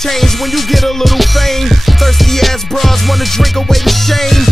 change when you get a little fame. Thirsty ass bras wanna drink away the shame.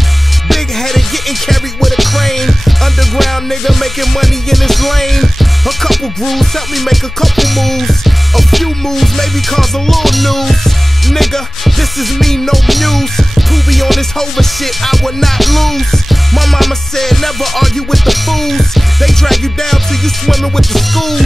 Big headed, getting carried with a crane. Underground nigga making money in his lane. A couple grooves help me make a couple moves. A few moves maybe cause a little news. Nigga, this is me, no news. Poopy on this hover shit, I will not lose. My mama said never argue with the fools. They drag you down till you swimming with the schools.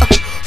Uh,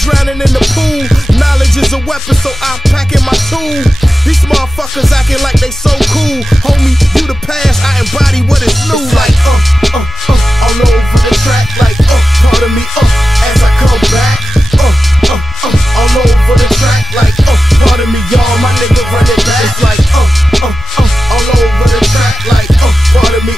drowning in the pool. Knowledge is a weapon, so I'm packing my tool. These motherfuckers acting like they so cool. Homie, you the past, I embody what is new. Like, uh, uh, uh, all over the track. Like, uh, pardon me, uh, as I come back. Uh, uh, uh, all over the track. Like, uh, pardon me, y'all, my nigga run it back. It's like, uh, uh, uh, all over the track. Like, uh, pardon me,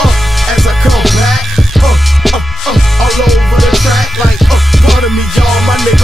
uh, as I come back. Uh, uh, uh, all over the track. Like, uh, pardon me, y'all, my nigga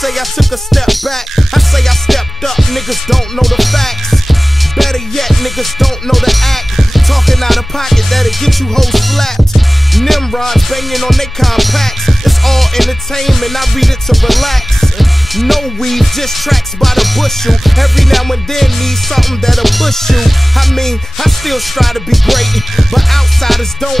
I took a step back. I say I stepped up. Niggas don't know the facts. Better yet, niggas don't know the act. Talking out of pocket that'll get you hoes slapped. Nimrods banging on they compacts. It's all entertainment, I read it to relax. No weave, just tracks by the bushel. Every now and then need something that'll push you. I mean, I still try to be great, but outsiders don't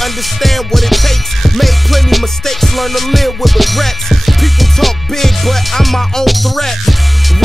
understand what it takes. Made plenty mistakes, learn to live with regrets. But I'm my own threat.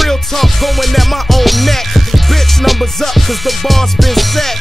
Real talk going at my own neck. Bitch numbers up, cause the bar's been set.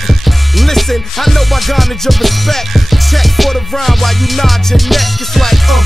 Listen, I know I garnered your respect. Check for the rhyme while you nod your neck. It's like, uh,